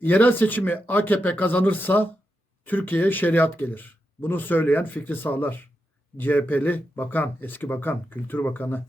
Yerel seçimi AKP kazanırsa Türkiye'ye şeriat gelir. Bunu söyleyen Fikri Sağlar. CHP'li bakan, eski bakan, kültür bakanı.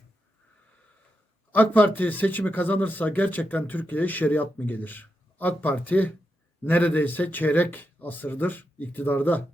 AK Parti seçimi kazanırsa gerçekten Türkiye'ye şeriat mı gelir? AK Parti neredeyse çeyrek asırdır iktidarda.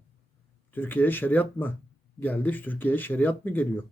Türkiye'ye şeriat mı geldi? Türkiye'ye şeriat mı geliyor?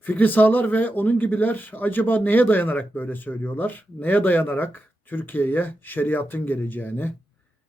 Fikri Sağlar ve onun gibiler acaba neye dayanarak böyle söylüyorlar? Neye dayanarak Türkiye'ye şeriatın geleceğini,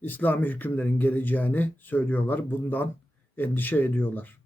İslami hükümlerin geleceğini söylüyorlar. Bundan endişe ediyorlar.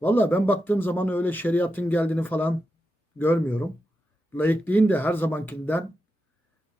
Valla ben baktığım zaman öyle şeriatın geldiğini falan görmüyorum. Laikliğin de her zamankinden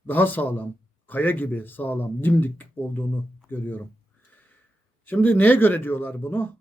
daha sağlam, kaya gibi sağlam, dimdik olduğunu görüyorum. Şimdi neye göre diyorlar bunu?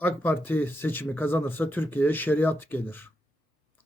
AK Parti seçimi kazanırsa Türkiye'ye şeriat gelir.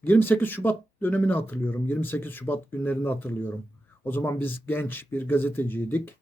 28 Şubat dönemini hatırlıyorum. 28 Şubat günlerini hatırlıyorum. O zaman biz genç bir gazeteciydik.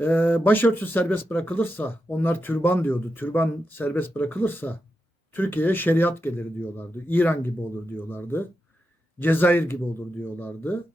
Ee, başörtüsü serbest bırakılırsa, onlar türban diyordu. Türban serbest bırakılırsa Türkiye'ye şeriat gelir diyorlardı. İran gibi olur diyorlardı. Cezayir gibi olur diyorlardı.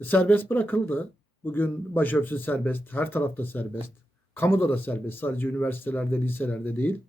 E, serbest bırakıldı. Bugün başörtüsü serbest, her tarafta serbest. Kamuda da serbest. Sadece üniversitelerde, liselerde değil.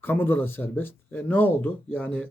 Kamuda da serbest. E, ne oldu? Yani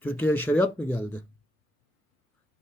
Türkiye'ye şeriat mı geldi?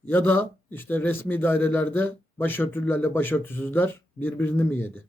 Ya da işte resmi dairelerde başörtülülerle başörtüsüzler birbirini mi yedi?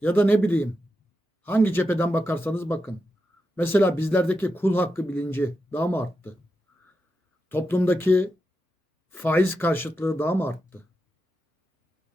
Ya da ne bileyim hangi cepheden bakarsanız bakın. Mesela bizlerdeki kul hakkı bilinci daha mı arttı? Toplumdaki faiz karşıtlığı daha mı arttı?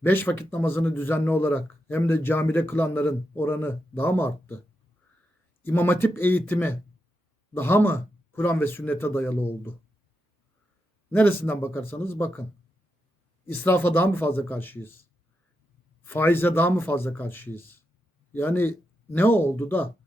Beş vakit namazını düzenli olarak hem de camide kılanların oranı daha mı arttı? İmam Hatip eğitimi daha mı Kur'an ve sünnete dayalı oldu? Neresinden bakarsanız bakın. İsrafa daha mı fazla karşıyız? Faize daha mı fazla karşıyız? Yani ne oldu da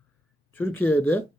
Türkiye'de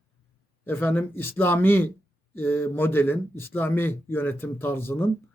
efendim İslami e, modelin, İslami yönetim tarzının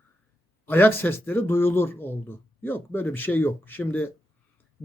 ayak sesleri duyulur oldu. Yok böyle bir şey yok. Şimdi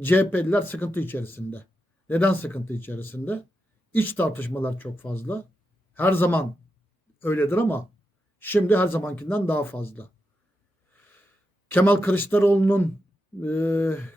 CHP'liler sıkıntı içerisinde. Neden sıkıntı içerisinde? İç tartışmalar çok fazla. Her zaman öyledir ama şimdi her zamankinden daha fazla. Kemal Kılıçdaroğlu'nun e,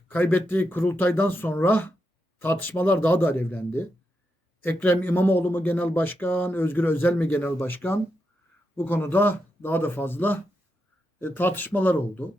kaybettiği kurultaydan sonra tartışmalar daha da alevlendi. Ekrem İmamoğlu mu genel başkan, Özgür Özel mi genel başkan? Bu konuda daha da fazla e, tartışmalar oldu.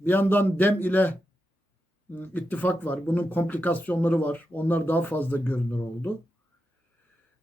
Bir yandan DEM ile e, ittifak var. Bunun komplikasyonları var. Onlar daha fazla görünür oldu.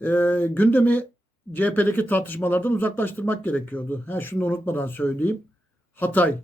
E, gündemi CHP'deki tartışmalardan uzaklaştırmak gerekiyordu. Ha, şunu da unutmadan söyleyeyim. Hatay,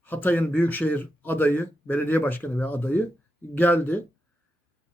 Hatay'ın büyükşehir adayı, belediye başkanı ve adayı geldi.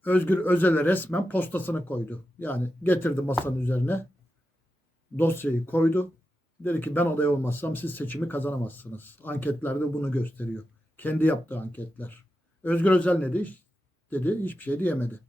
Özgür Özel'e resmen postasını koydu. Yani getirdi masanın üzerine dosyayı koydu. Dedi ki ben aday olmazsam siz seçimi kazanamazsınız. Anketlerde bunu gösteriyor. Kendi yaptığı anketler. Özgür Özel ne dedi? Dedi hiçbir şey diyemedi.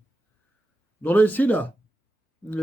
Dolayısıyla e,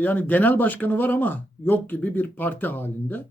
yani genel başkanı var ama yok gibi bir parti halinde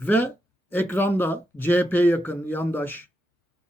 ve ekranda CHP'ye yakın yandaş,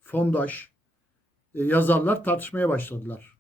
fondaş e, yazarlar tartışmaya başladılar.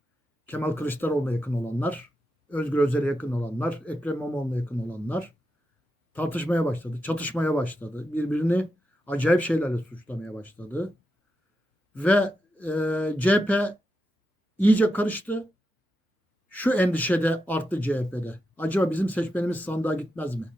Kemal Kılıçdaroğlu'na yakın olanlar, Özgür Özel'e yakın olanlar, Ekrem İmamoğlu'na yakın olanlar tartışmaya başladı, çatışmaya başladı. Birbirini acayip şeylerle suçlamaya başladı. Ve e, CHP iyice karıştı. Şu endişede arttı CHP'de. Acaba bizim seçmenimiz sandığa gitmez mi?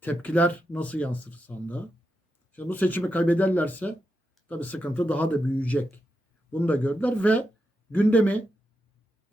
Tepkiler nasıl yansır sandığa? Şimdi bu seçimi kaybederlerse tabii sıkıntı daha da büyüyecek. Bunu da gördüler ve gündemi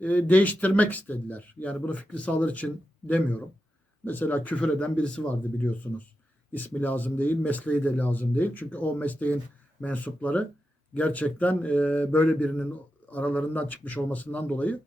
e, değiştirmek istediler. Yani bunu Fikri Sağlar için demiyorum. Mesela küfür eden birisi vardı biliyorsunuz. İsmi lazım değil, mesleği de lazım değil. Çünkü o mesleğin mensupları gerçekten e, böyle birinin aralarından çıkmış olmasından dolayı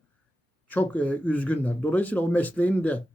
çok e, üzgünler. Dolayısıyla o mesleğin de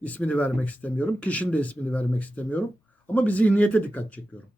ismini vermek istemiyorum. Kişinin de ismini vermek istemiyorum. Ama bir zihniyete dikkat çekiyorum.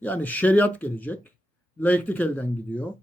Yani şeriat gelecek. Laiklik elden gidiyor.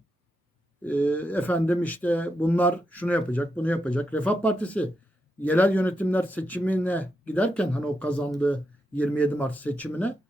E, efendim işte bunlar şunu yapacak, bunu yapacak. Refah Partisi yerel yönetimler seçimine giderken hani o kazandığı 27 Mart seçimine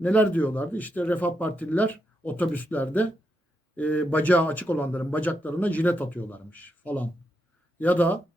neler diyorlardı? İşte Refah Partililer otobüslerde e, bacağı açık olanların bacaklarına jilet atıyorlarmış falan. Ya da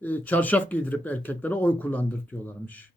e, çarşaf giydirip erkeklere oy kullandırtıyorlarmış.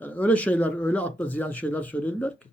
Yani öyle şeyler, öyle akla ziyan şeyler söylediler ki.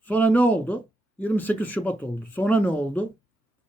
Sonra ne oldu? 28 Şubat oldu. Sonra ne oldu?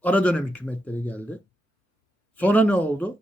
Ara dönem hükümetleri geldi. Sonra ne oldu?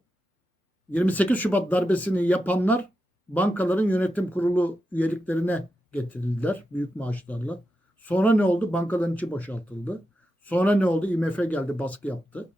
28 Şubat darbesini yapanlar bankaların yönetim kurulu üyeliklerine getirildiler büyük maaşlarla. Sonra ne oldu? Bankaların içi boşaltıldı. Sonra ne oldu? IMF geldi baskı yaptı.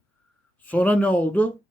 Sonra ne oldu?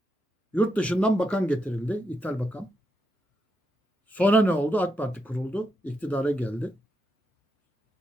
Yurt dışından bakan getirildi. İthal bakan. Sonra ne oldu? AK Parti kuruldu. iktidara geldi.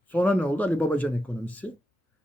Sonra ne oldu? Ali Babacan ekonomisi.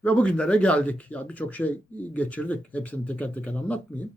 Ve bugünlere geldik. Ya birçok şey geçirdik. Hepsini teker teker anlatmayayım.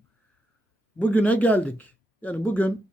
Bugüne geldik. Yani bugün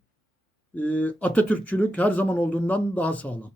e, Atatürkçülük her zaman olduğundan daha sağlam.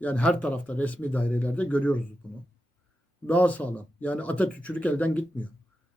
Yani her tarafta resmi dairelerde görüyoruz bunu. Daha sağlam. Yani Atatürkçülük elden gitmiyor.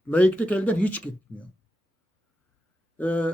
Laiklik elden hiç gitmiyor. Ee,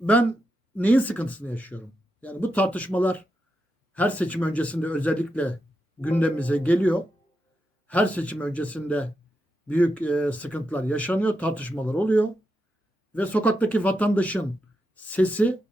ben neyin sıkıntısını yaşıyorum? Yani bu tartışmalar her seçim öncesinde özellikle gündemimize geliyor. Her seçim öncesinde büyük e, sıkıntılar yaşanıyor, tartışmalar oluyor ve sokaktaki vatandaşın sesi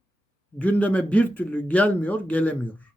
gündeme bir türlü gelmiyor, gelemiyor.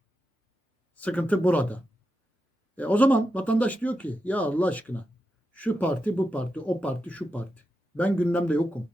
Sıkıntı burada. E, o zaman vatandaş diyor ki ya Allah aşkına şu parti bu parti o parti şu parti. Ben gündemde yokum.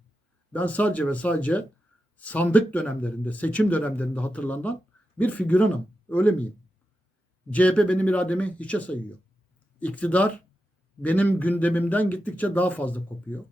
Ben sadece ve sadece sandık dönemlerinde, seçim dönemlerinde hatırlanan bir figüranım. Öyle miyim? CHP benim irademi hiçe sayıyor. İktidar benim gündemimden gittikçe daha fazla kopuyor.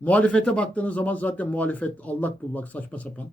Muhalefete baktığınız zaman zaten muhalefet allak bullak saçma sapan.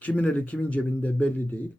Kimin eli kimin cebinde belli değil.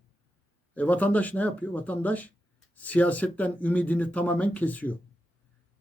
E, vatandaş ne yapıyor? Vatandaş siyasetten ümidini tamamen kesiyor.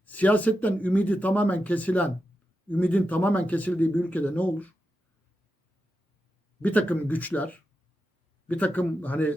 Siyasetten ümidi tamamen kesilen, ümidin tamamen kesildiği bir ülkede ne olur? Bir takım güçler, bir takım hani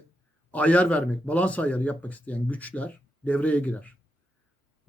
ayar vermek, balans ayarı yapmak isteyen güçler devreye girer.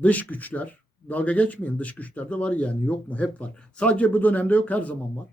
Dış güçler, dalga geçmeyin dış güçler de var yani yok mu? Hep var. Sadece bu dönemde yok her zaman var.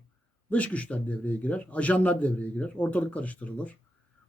Dış güçler devreye girer, ajanlar devreye girer, ortalık karıştırılır.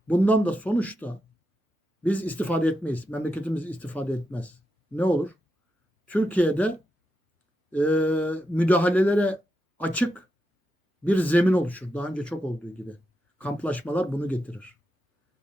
Bundan da sonuçta biz istifade etmeyiz. Memleketimiz istifade etmez. Ne olur? Türkiye'de e, müdahalelere açık bir zemin oluşur. Daha önce çok olduğu gibi. Kamplaşmalar bunu getirir.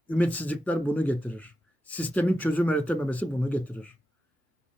Ümitsizlikler bunu getirir. Sistemin çözüm üretememesi bunu getirir.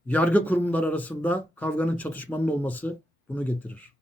Yargı kurumları arasında kavganın, çatışmanın olması bunu getirir.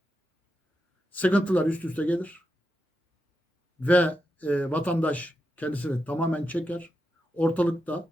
Sıkıntılar üst üste gelir ve e, vatandaş kendisini tamamen çeker. Ortalıkta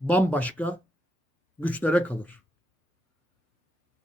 bambaşka güçlere kalır.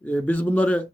E, biz bunları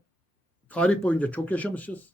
tarih boyunca çok yaşamışız.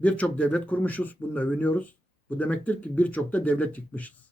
Birçok devlet kurmuşuz. Bununla övünüyoruz. Bu demektir ki birçok da devlet yıkmışız.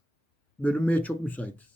Bölünmeye çok müsaitiz.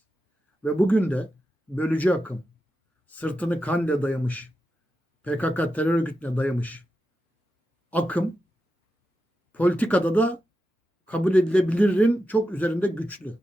Ve bugün de bölücü akım, sırtını kanla dayamış, PKK terör örgütüne dayamış akım politikada da kabul edilebilirin çok üzerinde güçlü.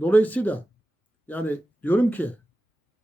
Dolayısıyla yani diyorum ki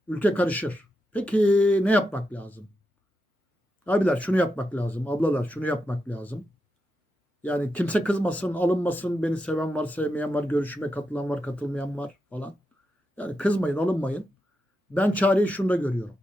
ülke karışır. Peki ne yapmak lazım? Abiler şunu yapmak lazım. Ablalar şunu yapmak lazım. Yani kimse kızmasın, alınmasın. Beni seven var, sevmeyen var, görüşüme katılan var, katılmayan var falan. Yani kızmayın, alınmayın. Ben çareyi şunda görüyorum.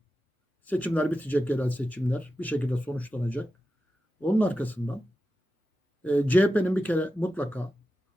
Seçimler bitecek, yerel seçimler. Bir şekilde sonuçlanacak. Onun arkasından e, CHP'nin bir kere mutlaka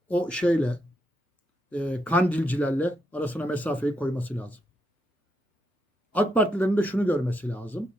o şeyle e, kandilcilerle arasına mesafeyi koyması lazım. AK Partilerin de şunu görmesi lazım.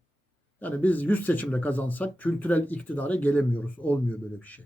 Yani biz 100 seçimde kazansak kültürel iktidara gelemiyoruz. Olmuyor böyle bir şey.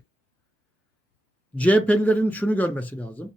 CHP'lilerin şunu görmesi lazım.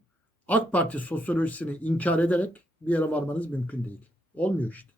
AK Parti sosyolojisini inkar ederek bir yere varmanız mümkün değil. Olmuyor işte.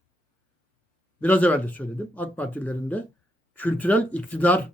Biraz evvel de söyledim. AK Partilerin de kültürel iktidar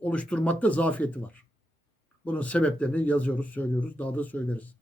oluşturmakta zafiyeti var. Bunun sebeplerini yazıyoruz, söylüyoruz, daha da söyleriz.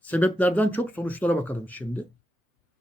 Sebeplerden çok sonuçlara bakalım şimdi.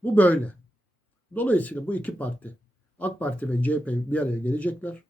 Bu böyle. Dolayısıyla bu iki parti, AK Parti ve CHP bir araya gelecekler.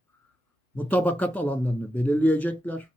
Mutabakat alanlarını belirleyecekler.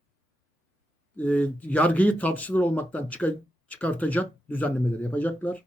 E, yargıyı tartışılır olmaktan çıkar, çıkartacak düzenlemeleri yapacaklar.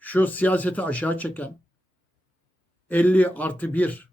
Şu siyaseti aşağı çeken 50 artı 1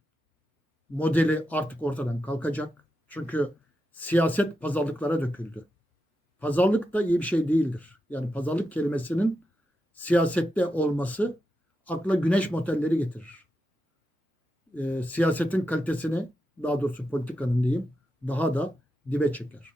modeli artık ortadan kalkacak. Çünkü siyaset pazarlıklara döküldü. Pazarlık da iyi bir şey değildir. Yani pazarlık kelimesinin siyasette olması akla güneş motelleri getirir. E, siyasetin kalitesini daha doğrusu politikanın diyeyim daha da dibe çeker.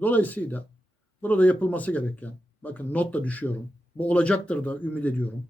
Dolayısıyla burada yapılması gereken bakın not da düşüyorum. Bu olacaktır da ümit ediyorum.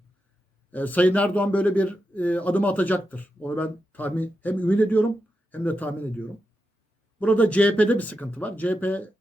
E, Sayın Erdoğan böyle bir e, adım atacaktır. Onu ben tahmin hem ümit ediyorum hem de tahmin ediyorum. Burada CHP'de bir sıkıntı var. CHP'de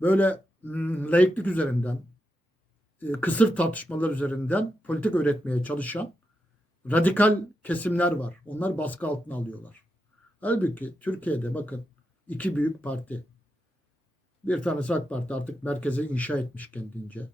böyle hmm, laiklik üzerinden, e, kısır tartışmalar üzerinden politik öğretmeye çalışan radikal kesimler var. Onlar baskı altına alıyorlar. Halbuki Türkiye'de bakın iki büyük parti. Bir tanesi AK Parti artık merkeze inşa etmiş kendince.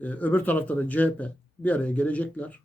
Ee, öbür tarafta da CHP bir araya gelecekler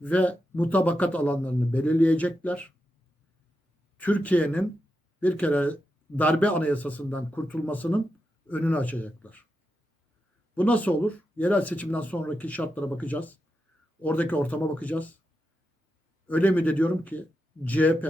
ve mutabakat alanlarını belirleyecekler. Türkiye'nin bir kere darbe anayasasından kurtulmasının önünü açacaklar. Bu nasıl olur? Yerel seçimden sonraki şartlara bakacağız. Oradaki ortama bakacağız. Öyle mi de diyorum ki CHP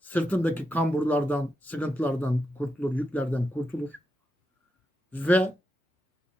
sırtındaki kamburlardan, sıkıntılardan kurtulur, yüklerden kurtulur. Ve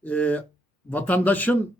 e, vatandaşın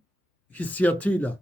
hissiyatıyla,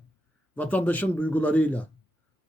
vatandaşın duygularıyla,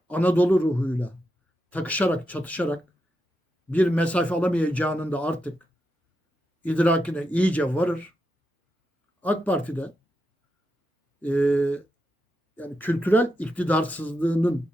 Anadolu ruhuyla takışarak, çatışarak bir mesafe alamayacağının da artık idrakine iyice varır. AK Parti'de e, yani kültürel iktidarsızlığının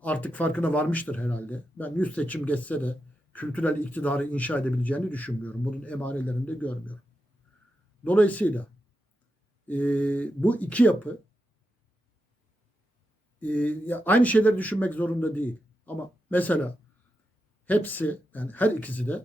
artık farkına varmıştır herhalde. Ben yüz seçim geçse de kültürel iktidarı inşa edebileceğini düşünmüyorum. Bunun emarelerini de görmüyorum. Dolayısıyla e, bu iki yapı e, aynı şeyleri düşünmek zorunda değil. Ama mesela hepsi yani her ikisi de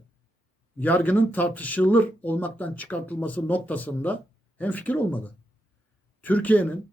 yargının tartışılır olmaktan çıkartılması noktasında hem fikir olmalı. Türkiye'nin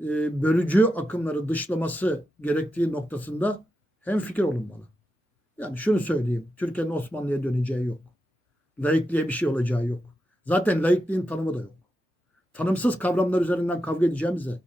e, bölücü akımları dışlaması gerektiği noktasında hem fikir olunmalı. Yani şunu söyleyeyim. Türkiye'nin Osmanlı'ya döneceği yok. Laikliğe bir şey olacağı yok. Zaten laikliğin tanımı da yok. Tanımsız kavramlar üzerinden kavga edeceğimize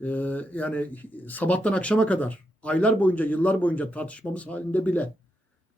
e, yani sabahtan akşama kadar aylar boyunca, yıllar boyunca tartışmamız halinde bile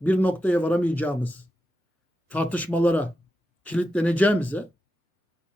bir noktaya varamayacağımız tartışmalara kilitleneceğimize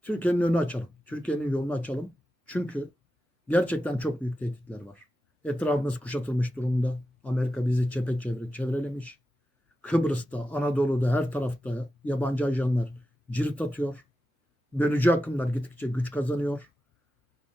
Türkiye'nin önünü açalım. Türkiye'nin yolunu açalım. Çünkü gerçekten çok büyük tehditler var. Etrafımız kuşatılmış durumda. Amerika bizi çepeçevre çevrelemiş. Kıbrıs'ta, Anadolu'da her tarafta yabancı ajanlar cirit atıyor. Bölücü akımlar gittikçe güç kazanıyor.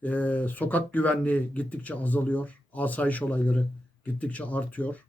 Ee, sokak güvenliği gittikçe azalıyor. Asayiş olayları gittikçe artıyor.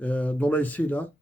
Ee, dolayısıyla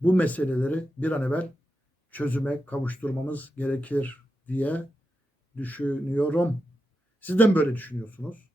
bu meseleleri bir an evvel çözüme kavuşturmamız gerekir diye düşünüyorum. Siz de mi böyle düşünüyorsunuz?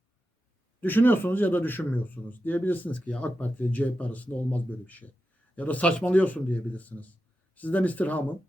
Düşünüyorsunuz ya da düşünmüyorsunuz. Diyebilirsiniz ki ya AK Parti ile CHP arasında olmaz böyle bir şey. Ya da saçmalıyorsun diyebilirsiniz. Sizden istirhamım.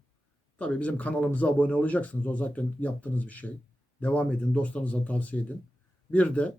Tabii bizim kanalımıza abone olacaksınız. O zaten yaptığınız bir şey. Devam edin. Dostlarınıza tavsiye edin. Bir de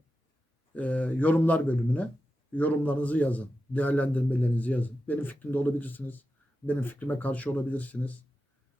e, yorumlar bölümüne yorumlarınızı yazın. Değerlendirmelerinizi yazın. Benim fikrimde olabilirsiniz. Benim fikrime karşı olabilirsiniz.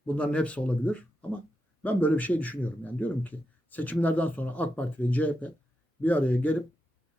Bunların hepsi olabilir. Ama ben böyle bir şey düşünüyorum. Yani diyorum ki seçimlerden sonra AK Parti ve CHP bir araya gelip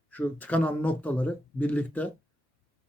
şu tıkanan noktaları birlikte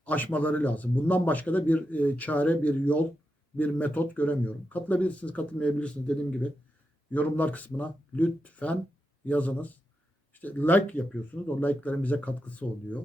aşmaları lazım. Bundan başka da bir e, çare, bir yol, bir metot göremiyorum. Katılabilirsiniz, katılmayabilirsiniz. Dediğim gibi yorumlar kısmına lütfen yazınız. İşte like yapıyorsunuz. O like'ların bize katkısı oluyor.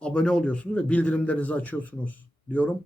Abone oluyorsunuz ve bildirimlerinizi açıyorsunuz diyorum.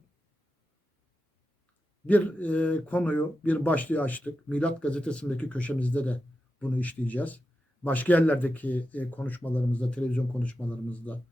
Bir e, konuyu, bir başlığı açtık. Milat gazetesindeki köşemizde de bunu işleyeceğiz. Başka yerlerdeki e, konuşmalarımızda, televizyon konuşmalarımızda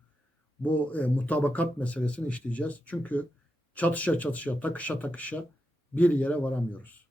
bu e, mutabakat meselesini işleyeceğiz. Çünkü çatışa çatışa, takışa takışa bir yere varamıyoruz.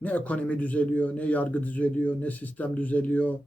Ne ekonomi düzeliyor, ne yargı düzeliyor, ne sistem düzeliyor.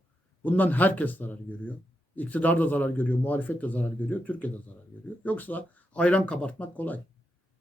Bundan herkes zarar görüyor. İktidar da zarar görüyor, muhalefet de zarar görüyor, Türkiye de zarar görüyor. Yoksa ayran kabartmak kolay.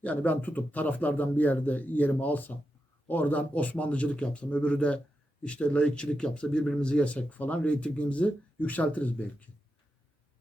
Yani ben tutup taraflardan bir yerde yerimi alsam, oradan Osmanlıcılık yapsam, öbürü de işte laikçilik yapsa birbirimizi yesek falan reytingimizi yükseltiriz belki.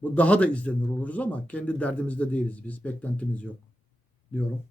Bu daha da izlenir oluruz ama kendi derdimizde değiliz biz. Beklentimiz yok diyorum.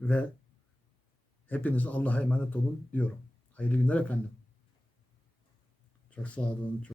Ve hepiniz Allah'a emanet olun diyorum. Hayırlı günler efendim. Çok sağ olun. Çok